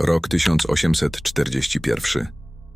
Rok 1841.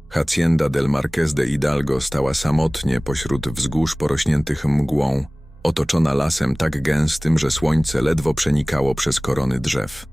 Hacienda del Marqués de Hidalgo stała samotnie pośród wzgórz porośniętych mgłą, otoczona lasem tak gęstym, że słońce ledwo przenikało przez korony drzew.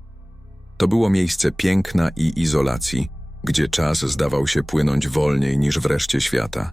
To było miejsce piękna i izolacji, gdzie czas zdawał się płynąć wolniej niż w reszcie świata.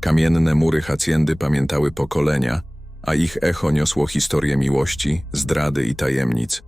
Kamienne mury haciendy pamiętały pokolenia, a ich echo niosło historię miłości, zdrady i tajemnic,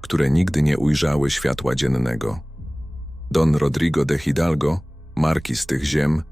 które nigdy nie ujrzały światła dziennego. Don Rodrigo de Hidalgo, markiz tych ziem,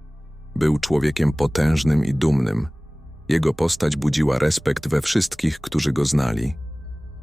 był człowiekiem potężnym i dumnym. Jego postać budziła respekt we wszystkich, którzy go znali.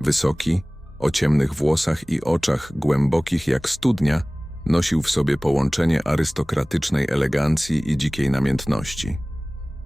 Wysoki, o ciemnych włosach i oczach głębokich jak studnia, nosił w sobie połączenie arystokratycznej elegancji i dzikiej namiętności.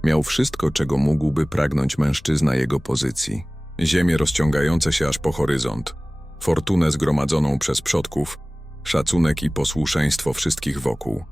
Miał wszystko, czego mógłby pragnąć mężczyzna jego pozycji. Ziemię rozciągające się aż po horyzont, fortunę zgromadzoną przez przodków, szacunek i posłuszeństwo wszystkich wokół.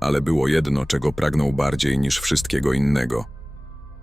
Ale było jedno, czego pragnął bardziej niż wszystkiego innego.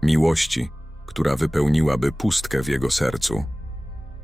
Miłości, która wypełniłaby pustkę w jego sercu.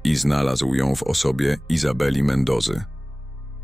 I znalazł ją w osobie Izabeli Mendozy.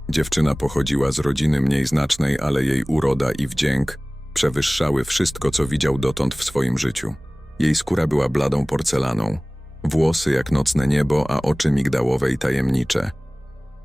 Dziewczyna pochodziła z rodziny mniej znacznej, ale jej uroda i wdzięk przewyższały wszystko, co widział dotąd w swoim życiu. Jej skóra była bladą porcelaną, włosy jak nocne niebo, a oczy migdałowe i tajemnicze.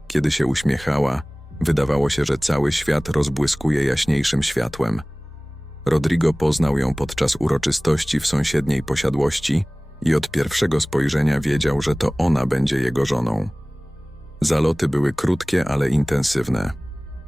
Kiedy się uśmiechała, wydawało się, że cały świat rozbłyskuje jaśniejszym światłem. Rodrigo poznał ją podczas uroczystości w sąsiedniej posiadłości i od pierwszego spojrzenia wiedział, że to ona będzie jego żoną. Zaloty były krótkie, ale intensywne.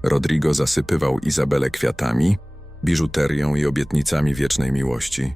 Rodrigo zasypywał Izabelę kwiatami, biżuterią i obietnicami wiecznej miłości.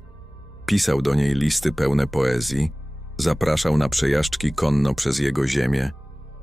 Pisał do niej listy pełne poezji, zapraszał na przejażdżki konno przez jego ziemię,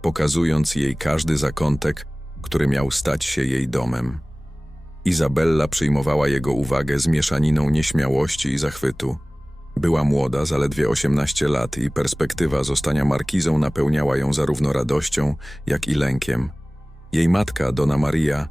pokazując jej każdy zakątek, który miał stać się jej domem. Izabella przyjmowała jego uwagę z mieszaniną nieśmiałości i zachwytu. Była młoda, zaledwie 18 lat i perspektywa zostania markizą napełniała ją zarówno radością, jak i lękiem. Jej matka, Dona Maria,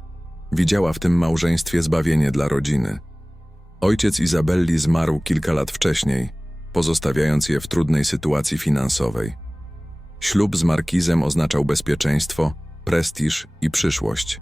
widziała w tym małżeństwie zbawienie dla rodziny. Ojciec Izabelli zmarł kilka lat wcześniej, pozostawiając je w trudnej sytuacji finansowej. Ślub z markizem oznaczał bezpieczeństwo, prestiż i przyszłość.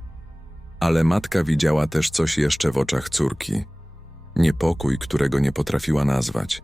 Ale matka widziała też coś jeszcze w oczach córki. Niepokój, którego nie potrafiła nazwać.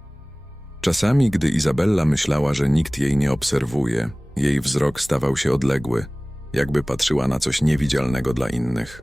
Czasami, gdy Izabella myślała, że nikt jej nie obserwuje, jej wzrok stawał się odległy, jakby patrzyła na coś niewidzialnego dla innych.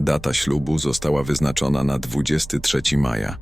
Data ślubu została wyznaczona na 23 maja.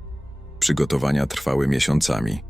Przygotowania trwały miesiącami.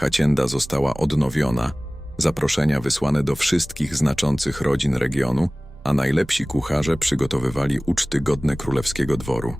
Hacienda została odnowiona, zaproszenia wysłane do wszystkich znaczących rodzin regionu, a najlepsi kucharze przygotowywali uczty godne królewskiego dworu.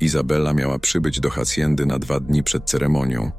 Izabela miała przybyć do haciendy na dwa dni przed ceremonią,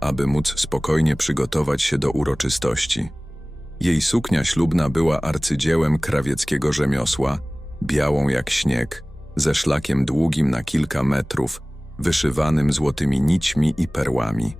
aby móc spokojnie przygotować się do uroczystości. Jej suknia ślubna była arcydziełem krawieckiego rzemiosła, białą jak śnieg, ze szlakiem długim na kilka metrów, wyszywanym złotymi nićmi i perłami.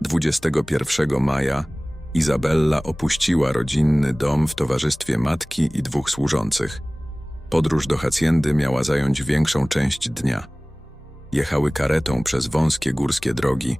21 maja Izabella opuściła rodzinny dom w towarzystwie matki i dwóch służących. Podróż do Haciendy miała zająć większą część dnia. Jechały karetą przez wąskie górskie drogi,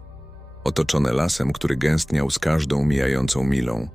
otoczone lasem, który gęstniał z każdą mijającą milą.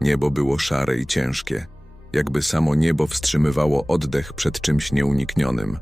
Niebo było szare i ciężkie, jakby samo niebo wstrzymywało oddech przed czymś nieuniknionym.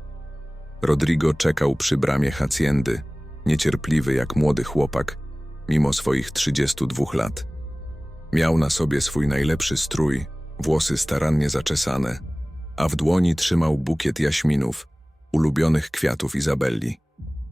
Rodrigo czekał przy bramie Haciendy, niecierpliwy jak młody chłopak, mimo swoich 32 lat. Miał na sobie swój najlepszy strój, włosy starannie zaczesane, a w dłoni trzymał bukiet jaśminów, ulubionych kwiatów Izabelli.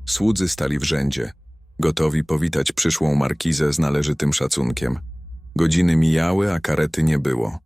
Słudzy stali w rzędzie, gotowi powitać przyszłą markizę z należytym szacunkiem. Godziny mijały, a karety nie było.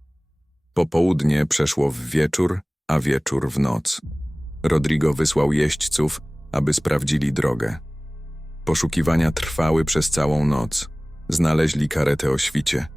Popołudnie przeszło w wieczór, a wieczór w noc. Rodrigo wysłał jeźdźców, aby sprawdzili drogę. Poszukiwania trwały przez całą noc. Znaleźli karetę o świcie.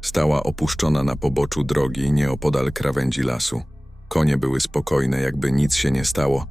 Stała opuszczona na poboczu drogi, nieopodal krawędzi lasu. Konie były spokojne, jakby nic się nie stało,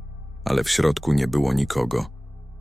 ale w środku nie było nikogo.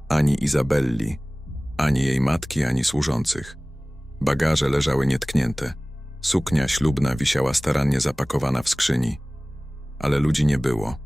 Ani Izabelli, ani jej matki, ani służących. Bagaże leżały nietknięte. Suknia ślubna wisiała starannie zapakowana w skrzyni. Ale ludzi nie było.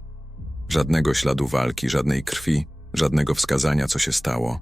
Żadnego śladu walki, żadnej krwi, żadnego wskazania, co się stało.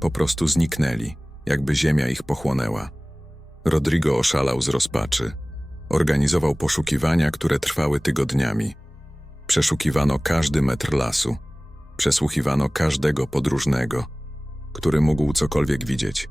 Po prostu zniknęli, jakby ziemia ich pochłonęła. Rodrigo oszalał z rozpaczy. Organizował poszukiwania, które trwały tygodniami. Przeszukiwano każdy metr lasu. Przesłuchiwano każdego podróżnego, który mógł cokolwiek widzieć.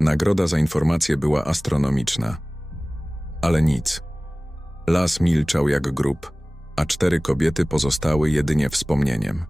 Nagroda za informację była astronomiczna. Ale nic. Las milczał jak grób, a cztery kobiety pozostały jedynie wspomnieniem.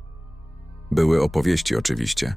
Były opowieści oczywiście.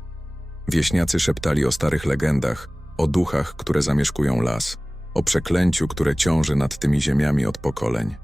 Wieśniacy szeptali o starych legendach, o duchach, które zamieszkują las, o przeklęciu, które ciąży nad tymi ziemiami od pokoleń.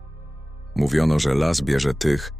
Mówiono, że las bierze tych,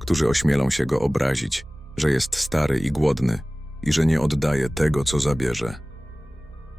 którzy ośmielą się go obrazić, że jest stary i głodny i że nie oddaje tego, co zabierze.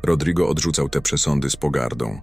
Rodrigo odrzucał te przesądy z pogardą.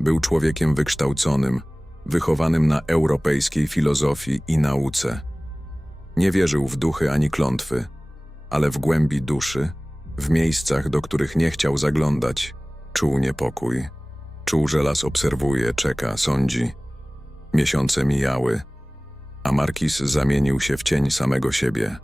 Był człowiekiem wykształconym, wychowanym na europejskiej filozofii i nauce. Nie wierzył w duchy ani klątwy, ale w głębi duszy, w miejscach, do których nie chciał zaglądać, czuł niepokój. Czuł, że las obserwuje, czeka, sądzi. Miesiące mijały, a Markis zamienił się w cień samego siebie.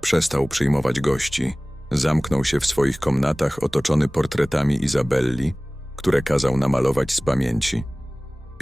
Przestał przyjmować gości, zamknął się w swoich komnatach otoczony portretami Izabelli, które kazał namalować z pamięci.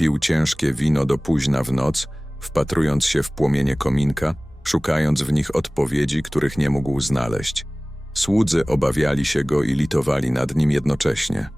Pił ciężkie wino do późna w noc, wpatrując się w płomienie kominka, szukając w nich odpowiedzi, których nie mógł znaleźć. Słudzy obawiali się go i litowali nad nim jednocześnie.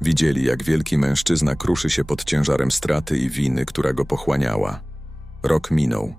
Widzieli, jak wielki mężczyzna kruszy się pod ciężarem straty i winy, która go pochłaniała. Rok minął.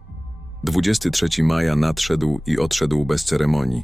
23 maja nadszedł i odszedł bez ceremonii,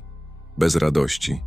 bez radości,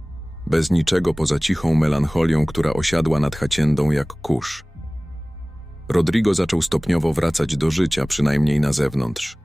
bez niczego poza cichą melancholią, która osiadła nad haciendą jak kurz. Rodrigo zaczął stopniowo wracać do życia, przynajmniej na zewnątrz.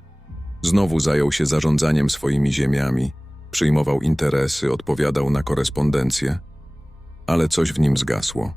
Znowu zajął się zarządzaniem swoimi ziemiami, przyjmował interesy, odpowiadał na korespondencję, ale coś w nim zgasło.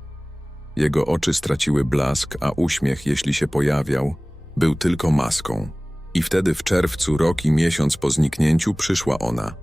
Jego oczy straciły blask, a uśmiech, jeśli się pojawiał, był tylko maską. I wtedy w czerwcu, rok i miesiąc po zniknięciu, przyszła ona.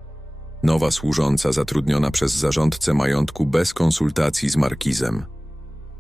Nowa służąca zatrudniona przez zarządcę majątku bez konsultacji z markizem.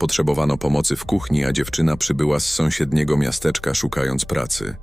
Potrzebowano pomocy w kuchni, a dziewczyna przybyła z sąsiedniego miasteczka szukając pracy.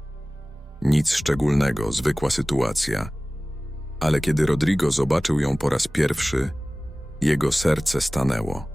Nic szczególnego, zwykła sytuacja. Ale kiedy Rodrigo zobaczył ją po raz pierwszy, jego serce stanęło.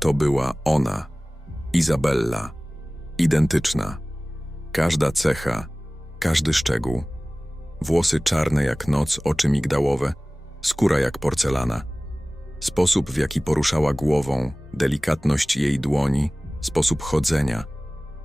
To była ona, Izabella, identyczna. Każda cecha, każdy szczegół. Włosy czarne jak noc, oczy migdałowe, skóra jak porcelana. Sposób, w jaki poruszała głową, delikatność jej dłoni, sposób chodzenia.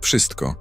Wszystko.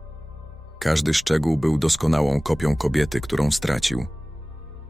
Każdy szczegół był doskonałą kopią kobiety, którą stracił.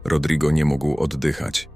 Rodrigo nie mógł oddychać.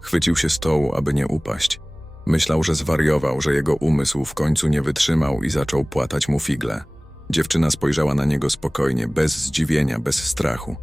Chwycił się stołu, aby nie upaść. Myślał, że zwariował, że jego umysł w końcu nie wytrzymał i zaczął płatać mu figle. Dziewczyna spojrzała na niego spokojnie, bez zdziwienia, bez strachu.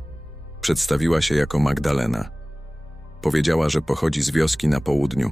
Przedstawiła się jako Magdalena. Powiedziała, że pochodzi z wioski na południu,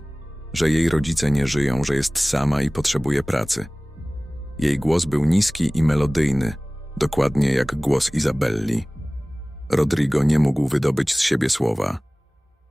że jej rodzice nie żyją, że jest sama i potrzebuje pracy. Jej głos był niski i melodyjny, dokładnie jak głos Izabelli. Rodrigo nie mógł wydobyć z siebie słowa.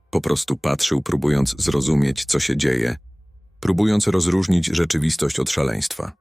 Po prostu patrzył, próbując zrozumieć, co się dzieje, próbując rozróżnić rzeczywistość od szaleństwa.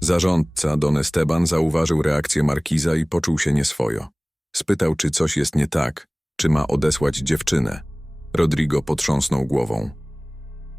Zarządca Don Esteban zauważył reakcję Markiza i poczuł się nieswojo. Spytał, czy coś jest nie tak, czy ma odesłać dziewczynę. Rodrigo potrząsnął głową.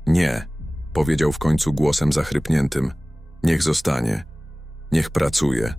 Nie, powiedział w końcu głosem zachrypniętym. Niech zostanie. Niech pracuje.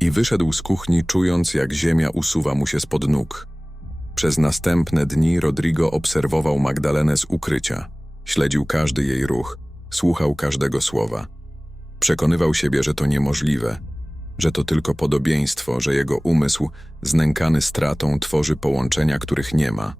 I wyszedł z kuchni, czując, jak ziemia usuwa mu się spod nóg. Przez następne dni Rodrigo obserwował Magdalenę z ukrycia. Śledził każdy jej ruch, słuchał każdego słowa. Przekonywał siebie, że to niemożliwe, że to tylko podobieństwo, że jego umysł, znękany stratą, tworzy połączenia, których nie ma.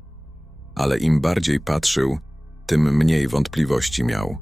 Ale im bardziej patrzył, tym mniej wątpliwości miał.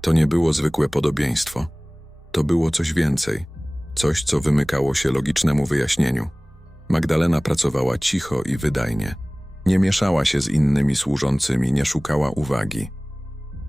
To nie było zwykłe podobieństwo. To było coś więcej, coś, co wymykało się logicznemu wyjaśnieniu. Magdalena pracowała cicho i wydajnie. Nie mieszała się z innymi służącymi, nie szukała uwagi.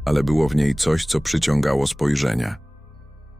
Ale było w niej coś, co przyciągało spojrzenia.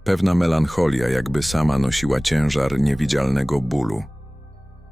Pewna melancholia, jakby sama nosiła ciężar niewidzialnego bólu.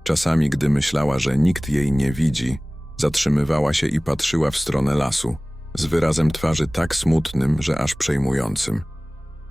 Czasami, gdy myślała, że nikt jej nie widzi, zatrzymywała się i patrzyła w stronę lasu, z wyrazem twarzy tak smutnym, że aż przejmującym.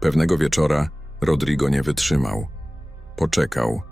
Pewnego wieczora Rodrigo nie wytrzymał. Poczekał,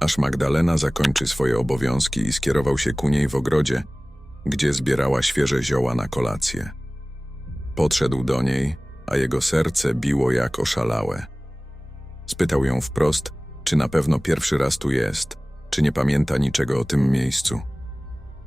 aż Magdalena zakończy swoje obowiązki i skierował się ku niej w ogrodzie, gdzie zbierała świeże zioła na kolację. Podszedł do niej, a jego serce biło jak oszalałe. Spytał ją wprost, czy na pewno pierwszy raz tu jest, czy nie pamięta niczego o tym miejscu.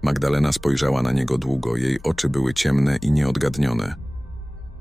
Magdalena spojrzała na niego długo, jej oczy były ciemne i nieodgadnione.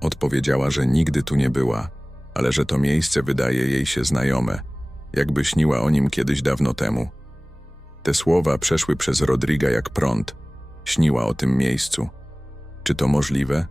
Odpowiedziała, że nigdy tu nie była, ale że to miejsce wydaje jej się znajome, jakby śniła o nim kiedyś dawno temu. Te słowa przeszły przez Rodriga jak prąd. Śniła o tym miejscu. Czy to możliwe?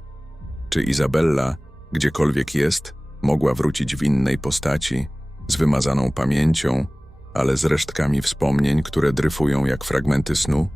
Czy Izabella, gdziekolwiek jest, mogła wrócić w innej postaci, z wymazaną pamięcią, ale z resztkami wspomnień, które dryfują jak fragmenty snu?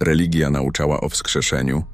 Religia nauczała o wskrzeszeniu,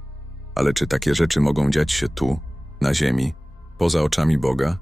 ale czy takie rzeczy mogą dziać się tu, na ziemi, poza oczami Boga?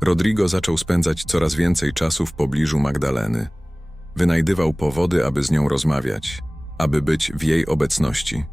Rodrigo zaczął spędzać coraz więcej czasu w pobliżu Magdaleny. Wynajdywał powody, aby z nią rozmawiać, aby być w jej obecności.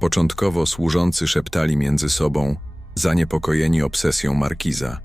Początkowo służący szeptali między sobą, zaniepokojeni obsesją markiza,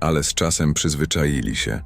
ale z czasem przyzwyczaili się.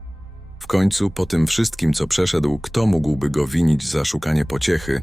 W końcu, po tym wszystkim, co przeszedł, kto mógłby go winić za szukanie pociechy,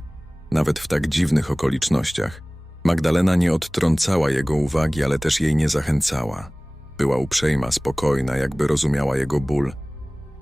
nawet w tak dziwnych okolicznościach? Magdalena nie odtrącała jego uwagi, ale też jej nie zachęcała. Była uprzejma, spokojna, jakby rozumiała jego ból,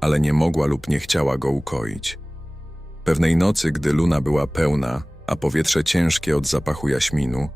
ale nie mogła lub nie chciała go ukoić. Pewnej nocy, gdy luna była pełna, a powietrze ciężkie od zapachu jaśminu,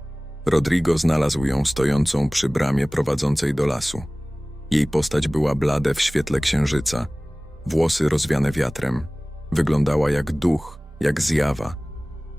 Rodrigo znalazł ją stojącą przy bramie prowadzącej do lasu. Jej postać była blade w świetle księżyca, włosy rozwiane wiatrem. Wyglądała jak duch, jak zjawa,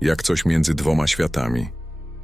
jak coś między dwoma światami.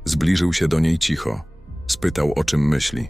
Zbliżył się do niej cicho. Spytał, o czym myśli.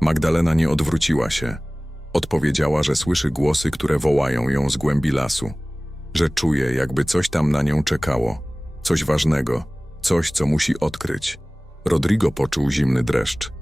Magdalena nie odwróciła się. Odpowiedziała, że słyszy głosy, które wołają ją z głębi lasu. Że czuje, jakby coś tam na nią czekało. Coś ważnego, coś, co musi odkryć. Rodrigo poczuł zimny dreszcz.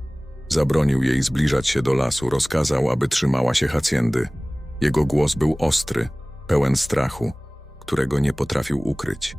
Zabronił jej zbliżać się do lasu, rozkazał, aby trzymała się hacjendy. Jego głos był ostry, pełen strachu, którego nie potrafił ukryć.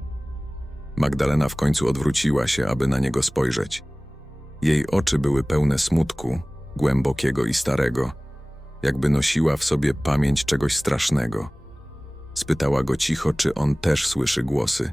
Magdalena w końcu odwróciła się, aby na niego spojrzeć. Jej oczy były pełne smutku, głębokiego i starego, jakby nosiła w sobie pamięć czegoś strasznego. Spytała go cicho, czy on też słyszy głosy,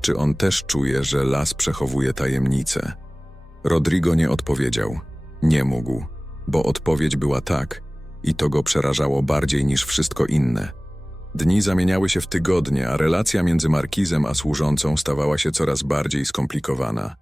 czy on też czuje, że las przechowuje tajemnice. Rodrigo nie odpowiedział, nie mógł, bo odpowiedź była tak, i to go przerażało bardziej niż wszystko inne. Dni zamieniały się w tygodnie, a relacja między markizem a służącą stawała się coraz bardziej skomplikowana.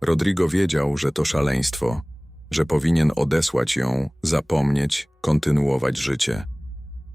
Rodrigo wiedział, że to szaleństwo, że powinien odesłać ją, zapomnieć, kontynuować życie.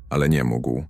Ale nie mógł.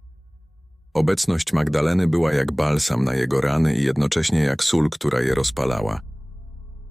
Obecność Magdaleny była jak balsam na jego rany i jednocześnie jak sól, która je rozpalała.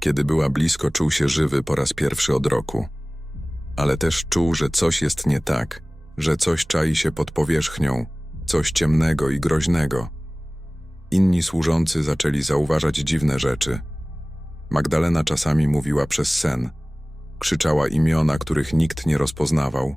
Kiedy była blisko, czuł się żywy po raz pierwszy od roku. Ale też czuł, że coś jest nie tak, że coś czai się pod powierzchnią, coś ciemnego i groźnego. Inni służący zaczęli zauważać dziwne rzeczy. Magdalena czasami mówiła przez sen. Krzyczała imiona, których nikt nie rozpoznawał.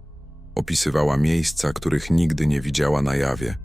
Opisywała miejsca, których nigdy nie widziała na jawie.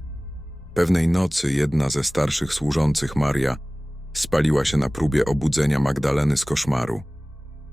Pewnej nocy jedna ze starszych służących, Maria, spaliła się na próbie obudzenia Magdaleny z koszmaru.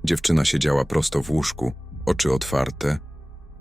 Dziewczyna siedziała prosto w łóżku, oczy otwarte,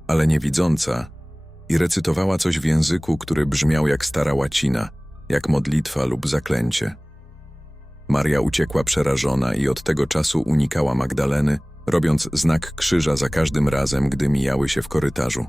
ale niewidząca, i recytowała coś w języku, który brzmiał jak stara łacina, jak modlitwa lub zaklęcie. Maria uciekła przerażona i od tego czasu unikała Magdaleny, robiąc znak krzyża za każdym razem, gdy mijały się w korytarzu.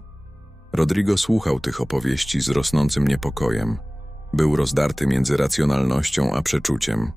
Rodrigo słuchał tych opowieści z rosnącym niepokojem. Był rozdarty między racjonalnością a przeczuciem.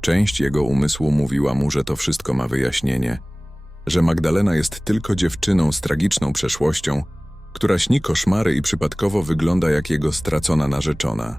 Część jego umysłu mówiła mu, że to wszystko ma wyjaśnienie, że Magdalena jest tylko dziewczyną z tragiczną przeszłością, która śni koszmary i przypadkowo wygląda jak jego stracona narzeczona.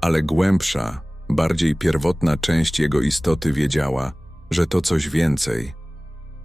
Ale głębsza, bardziej pierwotna część jego istoty wiedziała, że to coś więcej.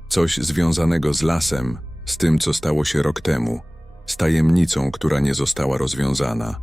Coś związanego z lasem, z tym, co stało się rok temu, z tajemnicą, która nie została rozwiązana.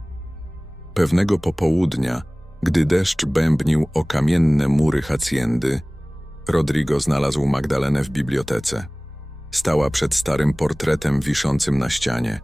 Pewnego popołudnia, gdy deszcz bębnił o kamienne mury hacjendy, Rodrigo znalazł Magdalenę w bibliotece. Stała przed starym portretem wiszącym na ścianie.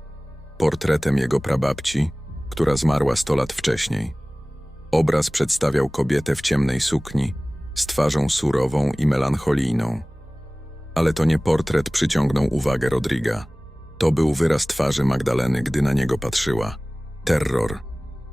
Portretem jego prababci, która zmarła sto lat wcześniej. Obraz przedstawiał kobietę w ciemnej sukni, z twarzą surową i melancholijną. Ale to nie portret przyciągnął uwagę Rodriga. To był wyraz twarzy Magdaleny, gdy na niego patrzyła. Terror.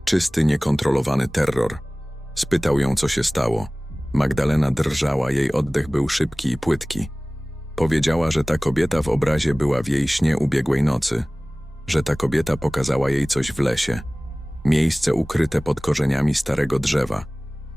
Czysty, niekontrolowany terror. Spytał ją, co się stało. Magdalena drżała, jej oddech był szybki i płytki. Powiedziała, że ta kobieta w obrazie była w jej śnie ubiegłej nocy. że ta kobieta pokazała jej coś w lesie. Miejsce ukryte pod korzeniami starego drzewa.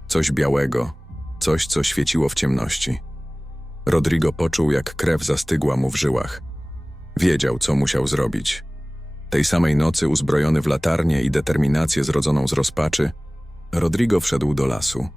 Coś białego, coś, co świeciło w ciemności. Rodrigo poczuł, jak krew zastygła mu w żyłach. Wiedział, co musiał zrobić. Tej samej nocy, uzbrojony w latarnię i determinację zrodzoną z rozpaczy, Rodrigo wszedł do lasu.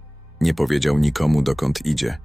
Nie powiedział nikomu, dokąd idzie.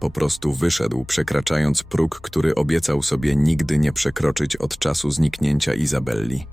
Po prostu wyszedł, przekraczając próg, który obiecał sobie nigdy nie przekroczyć od czasu zniknięcia Izabelli.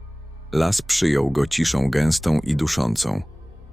Las przyjął go ciszą gęstą i duszącą.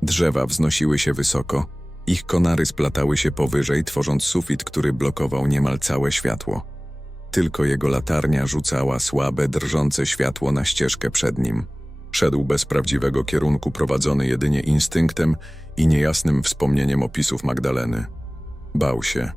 Drzewa wznosiły się wysoko, ich konary splatały się powyżej, tworząc sufit, który blokował niemal całe światło. Tylko jego latarnia rzucała słabe, drżące światło na ścieżkę przed nim. Szedł bez prawdziwego kierunku, prowadzony jedynie instynktem i niejasnym wspomnieniem opisów Magdaleny. Bał się.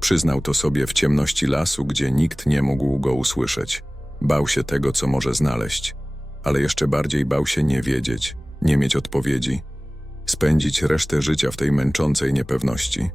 Przyznał to sobie w ciemności lasu, gdzie nikt nie mógł go usłyszeć. Bał się tego, co może znaleźć, ale jeszcze bardziej bał się nie wiedzieć, nie mieć odpowiedzi, spędzić resztę życia w tej męczącej niepewności.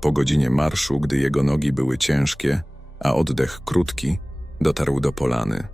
Po godzinie marszu, gdy jego nogi były ciężkie, a oddech krótki, dotarł do polany.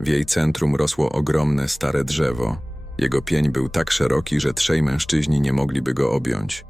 W jej centrum rosło ogromne, stare drzewo. Jego pień był tak szeroki, że trzej mężczyźni nie mogliby go objąć.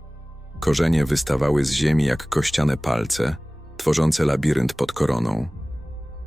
Korzenie wystawały z ziemi jak kościane palce, tworzące labirynt pod koroną.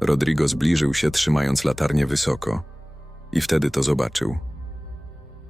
Rodrigo zbliżył się, trzymając latarnię wysoko. I wtedy to zobaczył.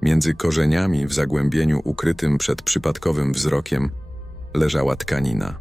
Między korzeniami, w zagłębieniu ukrytym przed przypadkowym wzrokiem, leżała tkanina.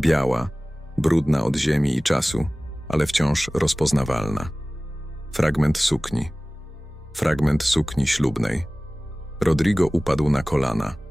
Biała, brudna od ziemi i czasu, ale wciąż rozpoznawalna. Fragment sukni. Fragment sukni ślubnej. Rodrigo upadł na kolana.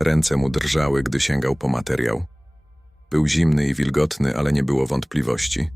Ręce mu drżały, gdy sięgał po materiał. Był zimny i wilgotny, ale nie było wątpliwości.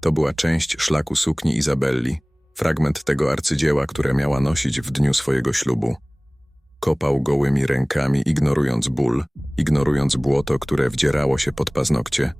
To była część szlaku sukni Izabelli, fragment tego arcydzieła, które miała nosić w dniu swojego ślubu. Kopał gołymi rękami, ignorując ból, ignorując błoto, które wdzierało się pod paznokcie.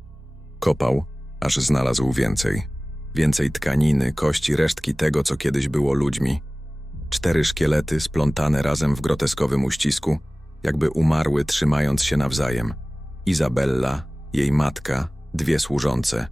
Kopał, aż znalazł więcej. Więcej tkaniny, kości, resztki tego, co kiedyś było ludźmi. Cztery szkielety splątane razem w groteskowym uścisku, jakby umarły trzymając się nawzajem. Izabella, jej matka, dwie służące.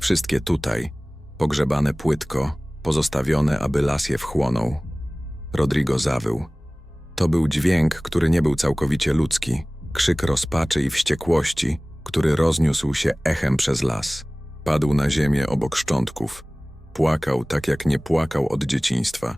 Wszystkie tutaj, pogrzebane płytko, pozostawione, aby las je wchłonął. Rodrigo zawył. To był dźwięk, który nie był całkowicie ludzki, krzyk rozpaczy i wściekłości, który rozniósł się echem przez las. Padł na ziemię obok szczątków. Płakał tak, jak nie płakał od dzieciństwa.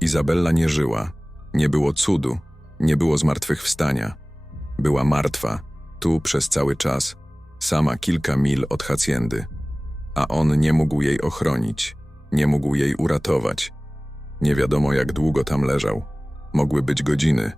Izabella nie żyła. Nie było cudu, nie było zmartwychwstania. Była martwa, tu przez cały czas, sama kilka mil od haciendy. A on nie mógł jej ochronić, nie mógł jej uratować. Nie wiadomo, jak długo tam leżał. Mogły być godziny.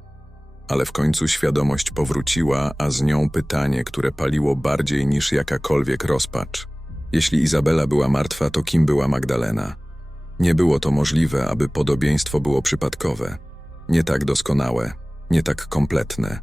Ale w końcu świadomość powróciła, a z nią pytanie, które paliło bardziej niż jakakolwiek rozpacz. Jeśli Izabela była martwa, to kim była Magdalena? Nie było to możliwe, aby podobieństwo było przypadkowe. Nie tak doskonałe, nie tak kompletne.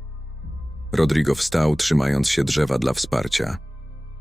Rodrigo wstał, trzymając się drzewa dla wsparcia.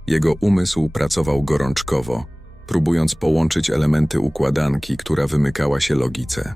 Jego umysł pracował gorączkowo, próbując połączyć elementy układanki, która wymykała się logice.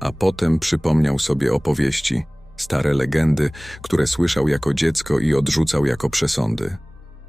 A potem przypomniał sobie opowieści, stare legendy, które słyszał jako dziecko i odrzucał jako przesądy.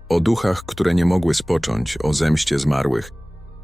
O duchach, które nie mogły spocząć, o zemście zmarłych,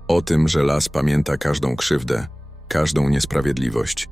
o tym, że las pamięta każdą krzywdę, każdą niesprawiedliwość.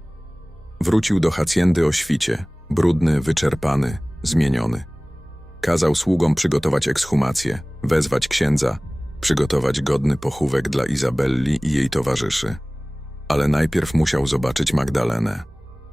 Wrócił do hacjendy o świcie, brudny, wyczerpany, zmieniony. Kazał sługom przygotować ekshumację, wezwać księdza, przygotować godny pochówek dla Izabelli i jej towarzyszy. Ale najpierw musiał zobaczyć Magdalenę.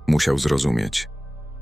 Musiał zrozumieć.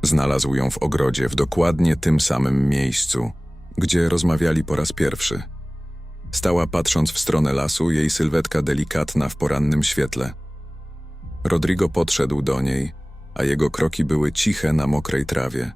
Znalazł ją w ogrodzie w dokładnie tym samym miejscu, gdzie rozmawiali po raz pierwszy. Stała patrząc w stronę lasu, jej sylwetka delikatna w porannym świetle. Rodrigo podszedł do niej, a jego kroki były ciche na mokrej trawie.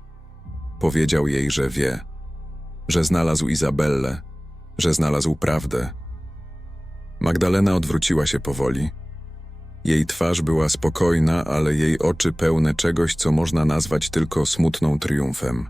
Powiedział jej, że wie, że znalazł Izabellę, że znalazł prawdę. Magdalena odwróciła się powoli. Jej twarz była spokojna, ale jej oczy pełne czegoś, co można nazwać tylko smutną triumfem.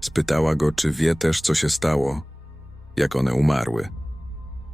Spytała go, czy wie też, co się stało, jak one umarły.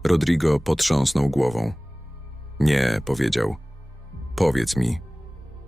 Rodrigo potrząsnął głową. Nie, powiedział. Powiedz mi.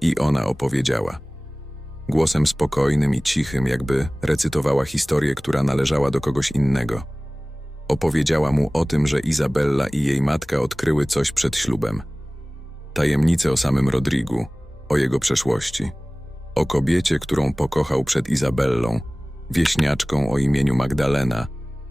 I ona opowiedziała. Głosem spokojnym i cichym, jakby recytowała historię, która należała do kogoś innego. Opowiedziała mu o tym, że Izabella i jej matka odkryły coś przed ślubem. Tajemnicę o samym Rodrigu, o jego przeszłości. O kobiecie, którą pokochał przed Izabellą, wieśniaczką o imieniu Magdalena,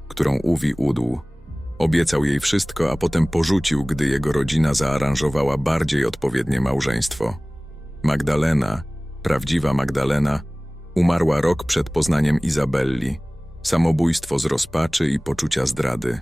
którą Uwi udł. Obiecał jej wszystko, a potem porzucił, gdy jego rodzina zaaranżowała bardziej odpowiednie małżeństwo. Magdalena, prawdziwa Magdalena, umarła rok przed poznaniem Izabelli. Samobójstwo z rozpaczy i poczucia zdrady.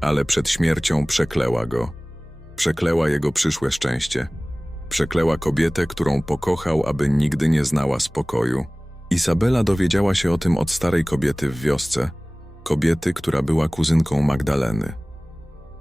Ale przed śmiercią przekleła go. Przekleła jego przyszłe szczęście. Przekleła kobietę, którą pokochał, aby nigdy nie znała spokoju. Izabela dowiedziała się o tym od starej kobiety w wiosce, kobiety, która była kuzynką Magdaleny.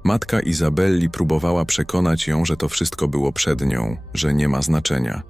Matka Izabelli próbowała przekonać ją, że to wszystko było przed nią, że nie ma znaczenia.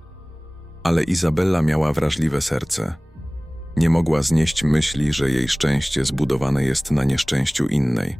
Ale Izabella miała wrażliwe serce. Nie mogła znieść myśli, że jej szczęście zbudowane jest na nieszczęściu innej.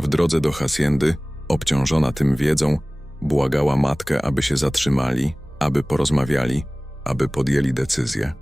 W drodze do Haciendy, obciążona tym wiedzą, błagała matkę, aby się zatrzymali, aby porozmawiali, aby podjęli decyzję.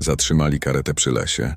Zatrzymali karetę przy lesie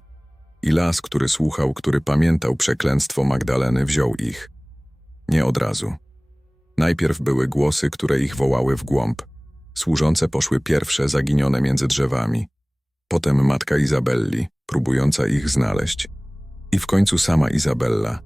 i las, który słuchał, który pamiętał przeklęstwo Magdaleny, wziął ich. Nie od razu. Najpierw były głosy, które ich wołały w głąb. Służące poszły pierwsze, zaginione między drzewami. Potem matka Izabelli, próbująca ich znaleźć. I w końcu sama Izabella,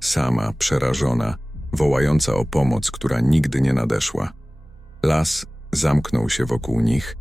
sama, przerażona, wołająca o pomoc, która nigdy nie nadeszła. Las zamknął się wokół nich,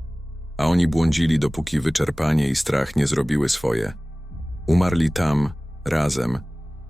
a oni błądzili, dopóki wyczerpanie i strach nie zrobiły swoje. Umarli tam, razem,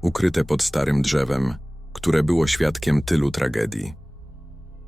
ukryte pod starym drzewem, które było świadkiem tylu tragedii.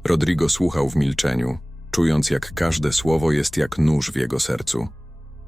Rodrigo słuchał w milczeniu, czując jak każde słowo jest jak nóż w jego sercu.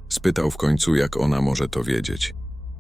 Spytał w końcu, jak ona może to wiedzieć.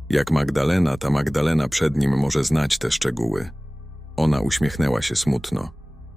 Jak Magdalena, ta Magdalena przed nim może znać te szczegóły. Ona uśmiechnęła się smutno.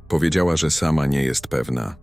Powiedziała, że sama nie jest pewna.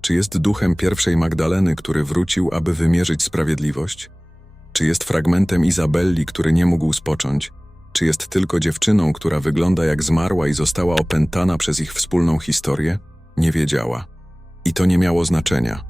Czy jest duchem pierwszej Magdaleny, który wrócił, aby wymierzyć sprawiedliwość? Czy jest fragmentem Izabelli, który nie mógł spocząć? Czy jest tylko dziewczyną, która wygląda jak zmarła i została opętana przez ich wspólną historię? Nie wiedziała. I to nie miało znaczenia.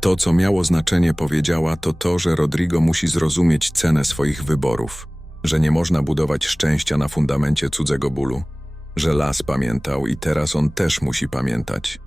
To, co miało znaczenie, powiedziała, to to, że Rodrigo musi zrozumieć cenę swoich wyborów, że nie można budować szczęścia na fundamencie cudzego bólu, że las pamiętał i teraz on też musi pamiętać.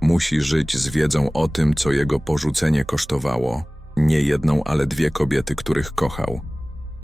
Musi żyć z wiedzą o tym, co jego porzucenie kosztowało, nie jedną, ale dwie kobiety, których kochał.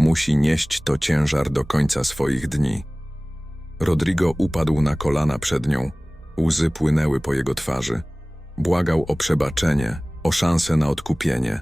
Musi nieść to ciężar do końca swoich dni. Rodrigo upadł na kolana przed nią. Łzy płynęły po jego twarzy. Błagał o przebaczenie, o szansę na odkupienie.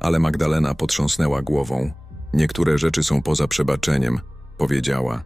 Ale Magdalena potrząsnęła głową. Niektóre rzeczy są poza przebaczeniem, powiedziała.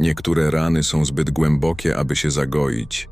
Niektóre rany są zbyt głębokie, aby się zagoić.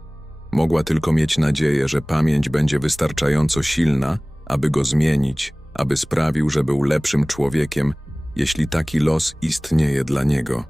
Mogła tylko mieć nadzieję, że pamięć będzie wystarczająco silna, aby go zmienić, aby sprawił, że był lepszym człowiekiem, jeśli taki los istnieje dla niego.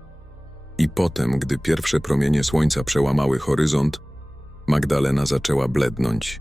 I potem, gdy pierwsze promienie słońca przełamały horyzont, Magdalena zaczęła blednąć.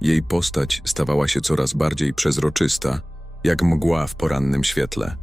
Jej postać stawała się coraz bardziej przezroczysta, jak mgła w porannym świetle.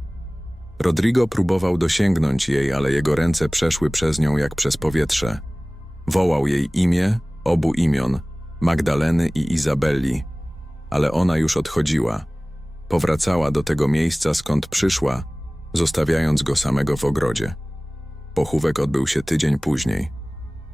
Rodrigo próbował dosięgnąć jej, ale jego ręce przeszły przez nią jak przez powietrze. Wołał jej imię, obu imion, Magdaleny i Izabelli, ale ona już odchodziła. Powracała do tego miejsca, skąd przyszła, zostawiając go samego w ogrodzie. Pochówek odbył się tydzień później.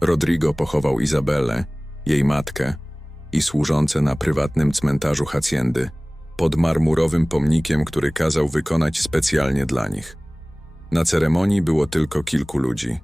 Rodrigo pochował Izabelę, jej matkę i służące na prywatnym cmentarzu Haciendy, pod marmurowym pomnikiem, który kazał wykonać specjalnie dla nich. Na ceremonii było tylko kilku ludzi.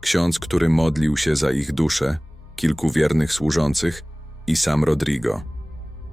Ksiądz, który modlił się za ich dusze, kilku wiernych służących i sam Rodrigo.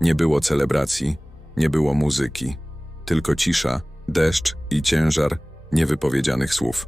Nie było celebracji, nie było muzyki, tylko cisza, deszcz i ciężar niewypowiedzianych słów.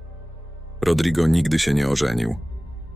Rodrigo nigdy się nie ożenił.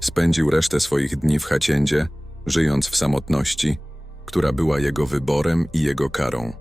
Spędził resztę swoich dni w Haciendzie, żyjąc w samotności, która była jego wyborem i jego karą.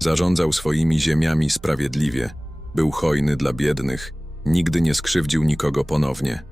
Zarządzał swoimi ziemiami sprawiedliwie, był hojny dla biednych, nigdy nie skrzywdził nikogo ponownie.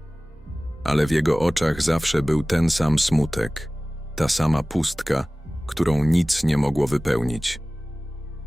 Ale w jego oczach zawsze był ten sam smutek, ta sama pustka, którą nic nie mogło wypełnić.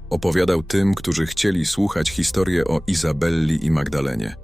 Opowiadał tym, którzy chcieli słuchać historię o Izabelli i Magdalenie.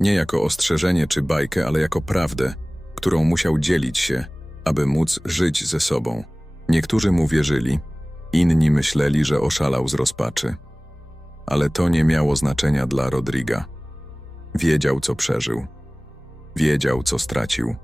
Nie jako ostrzeżenie czy bajkę, ale jako prawdę, którą musiał dzielić się, aby móc żyć ze sobą. Niektórzy mu wierzyli, inni myśleli, że oszalał z rozpaczy. Ale to nie miało znaczenia dla Rodriga. Wiedział, co przeżył. Wiedział, co stracił.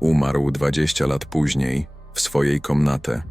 Umarł 20 lat później w swojej komnatę,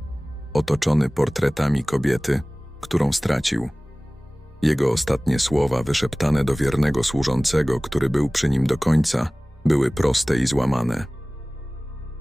otoczony portretami kobiety, którą stracił. Jego ostatnie słowa, wyszeptane do wiernego służącego, który był przy nim do końca, były proste i złamane.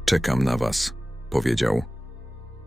Czekam na was, powiedział.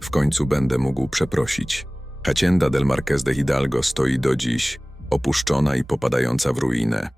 W końcu będę mógł przeprosić. Hacienda del Marqués de Hidalgo stoi do dziś, opuszczona i popadająca w ruinę.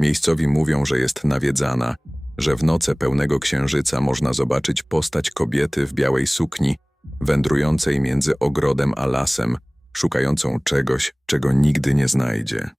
Miejscowi mówią, że jest nawiedzana, że w noce pełnego księżyca można zobaczyć postać kobiety w białej sukni, wędrującej między ogrodem a lasem, szukającą czegoś, czego nigdy nie znajdzie.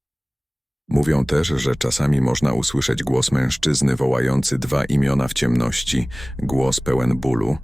Mówią też, że czasami można usłyszeć głos mężczyzny wołający dwa imiona w ciemności, głos pełen bólu,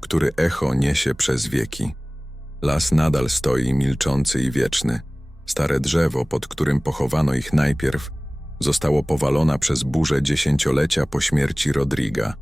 który echo niesie przez wieki. Las nadal stoi milczący i wieczny. Stare drzewo, pod którym pochowano ich najpierw, zostało powalona przez burzę dziesięciolecia po śmierci Rodriga,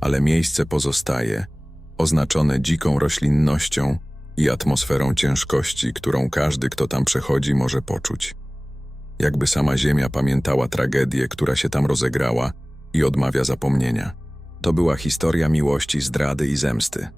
ale miejsce pozostaje, oznaczone dziką roślinnością i atmosferą ciężkości, którą każdy, kto tam przechodzi, może poczuć. Jakby sama ziemia pamiętała tragedię, która się tam rozegrała i odmawia zapomnienia. To była historia miłości, zdrady i zemsty.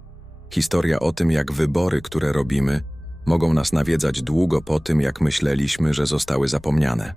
Historia o tym, jak wybory, które robimy, mogą nas nawiedzać długo po tym, jak myśleliśmy, że zostały zapomniane.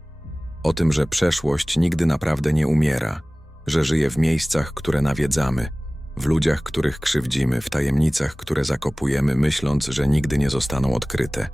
O tym, że przeszłość nigdy naprawdę nie umiera, że żyje w miejscach, które nawiedzamy, w ludziach, których krzywdzimy, w tajemnicach, które zakopujemy, myśląc, że nigdy nie zostaną odkryte.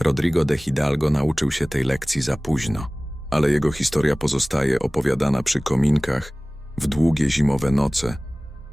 Rodrigo de Hidalgo nauczył się tej lekcji za późno, ale jego historia pozostaje opowiadana przy kominkach, w długie zimowe noce.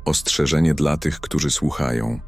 Ostrzeżenie dla tych, którzy słuchają.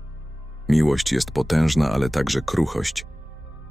Miłość jest potężna, ale także kruchość.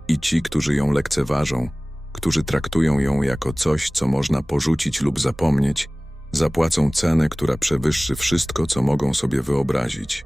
I ci, którzy ją lekceważą, którzy traktują ją jako coś, co można porzucić lub zapomnieć, zapłacą cenę, która przewyższy wszystko, co mogą sobie wyobrazić.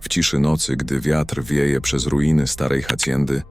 W ciszy nocy, gdy wiatr wieje przez ruiny starej haciendy,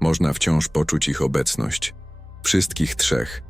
można wciąż poczuć ich obecność. Wszystkich trzech.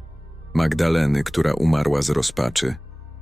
Magdaleny, która umarła z rozpaczy,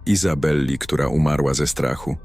Izabelli, która umarła ze strachu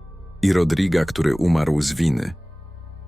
i Rodriga, który umarł z winy.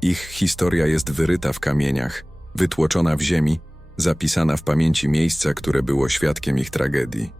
Ich historia jest wyryta w kamieniach, wytłoczona w ziemi, zapisana w pamięci miejsca, które było świadkiem ich tragedii.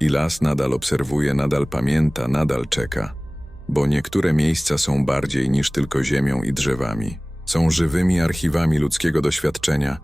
I las nadal obserwuje, nadal pamięta, nadal czeka. Bo niektóre miejsca są bardziej niż tylko ziemią i drzewami. Są żywymi archiwami ludzkiego doświadczenia,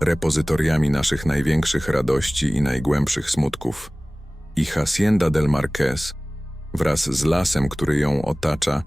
repozytoriami naszych największych radości i najgłębszych smutków. I Hacienda del Marqués, wraz z lasem, który ją otacza,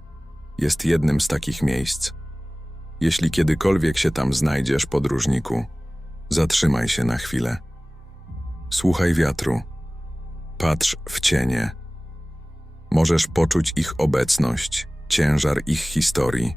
jest jednym z takich miejsc. Jeśli kiedykolwiek się tam znajdziesz, podróżniku, zatrzymaj się na chwilę. Słuchaj wiatru. Patrz w cienie. Możesz poczuć ich obecność, ciężar ich historii.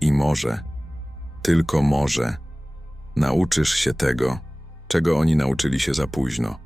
I może, tylko może, nauczysz się tego, czego oni nauczyli się za późno: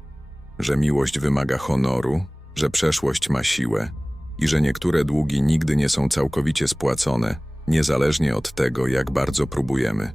że miłość wymaga honoru, że przeszłość ma siłę i że niektóre długi nigdy nie są całkowicie spłacone, niezależnie od tego, jak bardzo próbujemy.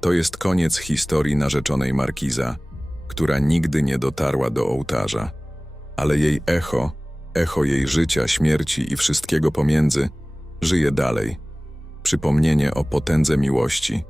To jest koniec historii narzeczonej Markiza, która nigdy nie dotarła do ołtarza, ale jej echo, echo jej życia, śmierci i wszystkiego pomiędzy, żyje dalej. Przypomnienie o potędze miłości,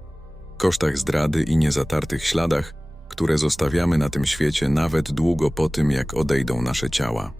kosztach zdrady i niezatartych śladach, które zostawiamy na tym świecie nawet długo po tym, jak odejdą nasze ciała.